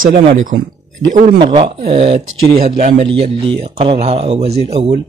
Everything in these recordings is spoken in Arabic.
السلام عليكم. لأول مرة آه، تجري هذه العملية اللي قررها وزير الأول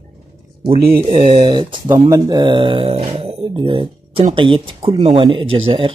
واللي آه، تتضمن آه، تنقية كل موانئ الجزائر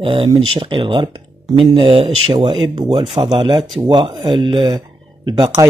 من الشرق إلى الغرب من الشوائب والفضلات والبقايا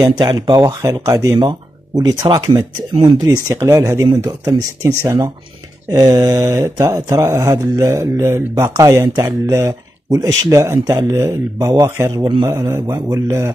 نتاع البواخر القديمة واللي تراكمت منذ الاستقلال هذه منذ أكثر من 60 سنة ترى هذه البقايا نتاع والأشلاء نتاع البواخر وال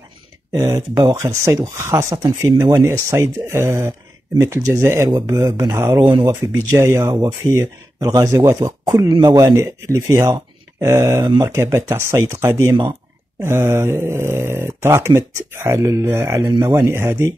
بواخر الصيد وخاصة في موانئ الصيد آه، مثل الجزائر وبن هارون وفي بجاية وفي الغزوات وكل الموانئ اللي فيها آه، مركبات تاع الصيد قديمة آه، تراكمت على على الموانئ هذه.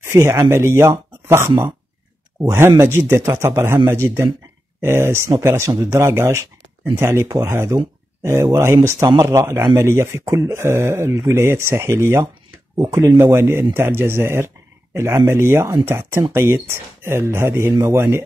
فيه عملية ضخمة وهامة جدا تعتبر هامة جدا C'est une opération de dragage نتاع les ports هذو. آه، وراهي مستمرة العملية في كل آه، الولايات الساحلية وكل الموانئ نتاع الجزائر. العملية نتاع تنقية هذه الموانئ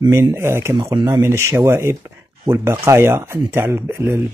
من آه، كما قلنا من الشوائب والبقايا نتاع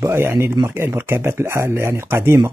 يعني المركبات يعني القديمة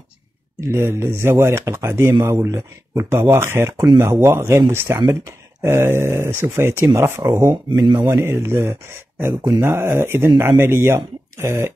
الزوارق القديمة والبواخر كل ما هو غير مستعمل سوف يتم رفعه من موانئ قلنا إذا عملية آه،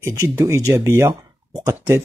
جد إيجابية وقد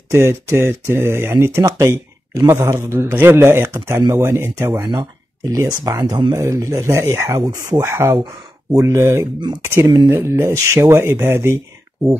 يعني تنقي المظهر الغير لائق نتاع الموانئ نتاعنا اللي أصبح عندهم الرائحه والفوحة والكثير من الشوائب هذه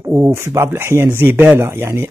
وفي بعض الأحيان زبالة يعني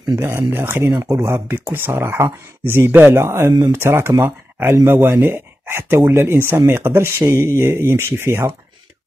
خلينا نقولها بكل صراحة زبالة متراكمة على الموانئ حتى ولا الإنسان ما يقدرش يمشي فيها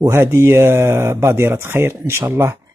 وهذه آه، بادرة خير إن شاء الله. آه،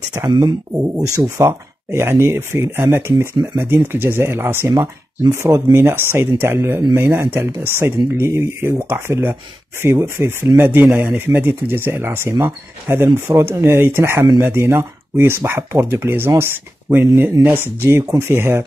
تتعمم وسوف يعني في أماكن مثل مدينة الجزائر العاصمة المفروض ميناء الصيد نتاع الميناء نتاع الصيد اللي يوقع في في في, في المدينة يعني في مدينة الجزائر العاصمة. هذا المفروض يتنحى من المدينة ويصبح port de plaisance وين الناس تجي يكون فيها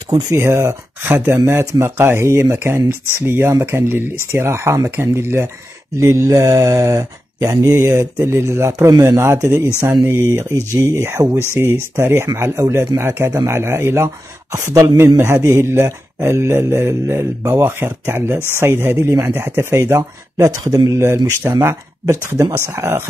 تكون فيها خدمات مقاهي مكان للتسلية مكان للاستراحة مكان لل لل يعني البروموناد الإنسان يجي يحوس يستريح مع الأولاد مع كذا مع العائلة. أفضل من من هذه البواخر تاع الصيد هذه اللي ما عندها حتى فائده لا تخدم المجتمع بل تخدم أصح...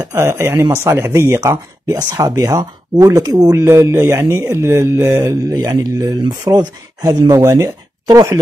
يعني مصالح ضيقة لأصحابها. وال... يعني يعني المفروض هذه الموانئ تروح.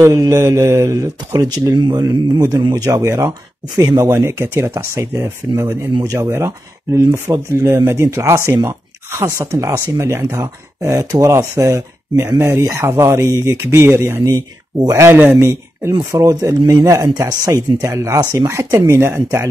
تخرج للمدن المجاورة وفيه موانئ كثيرة تاع الصيد في الموانئ المجاورة المفروض مدينة العاصمة خاصة العاصمة اللي عندها آه، تراث آه، معماري حضاري كبير يعني وعالمي المفروض الميناء نتاع الصيد نتاع العاصمة حتى الميناء نتاع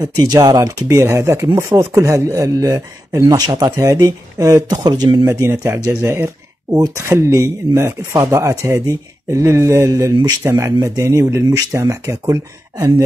التجارة الكبير هذاك المفروض كل هذه النشاطات هذه آه، تخرج من مدينة تاع الجزائر وتخلي الفضاءات هذه للمجتمع المدني وللمجتمع ككل أن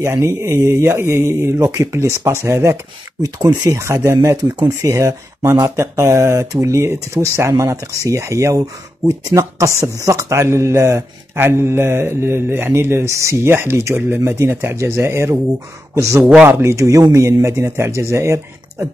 يعني لوكيب ليسباس هذاك وتكون فيه خدمات ويكون فيه مناطق آه، تولي تتوسع المناطق السياحية وتنقص الضغط على على يعني السياح اللي يجوا تاع الجزائر والزوار اللي يجوا يوميا لمدينه تاع الجزائر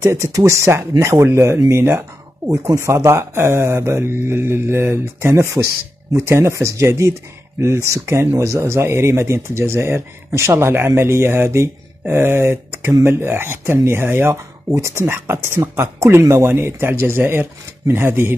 تتوسع نحو الميناء ويكون فضاء آه، التنفس متنفس جديد للسكان وزائري مدينة الجزائر. إن شاء الله العملية هذه آه، تكمل حتى النهاية وتتنقى تتنقى كل الموانئ تاع الجزائر من هذه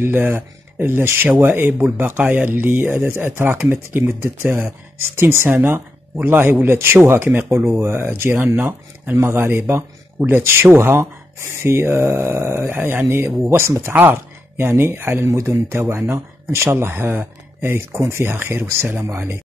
الشوائب والبقايا اللي تراكمت لمدة 60 سنة. والله ولات شوها كما يقولوا جيراننا المغاربة. ولات شوها في آه، يعني وصمة عار يعني على المدن تاعنا. إن شاء الله آه، يكون فيها خير. والسلام عليكم.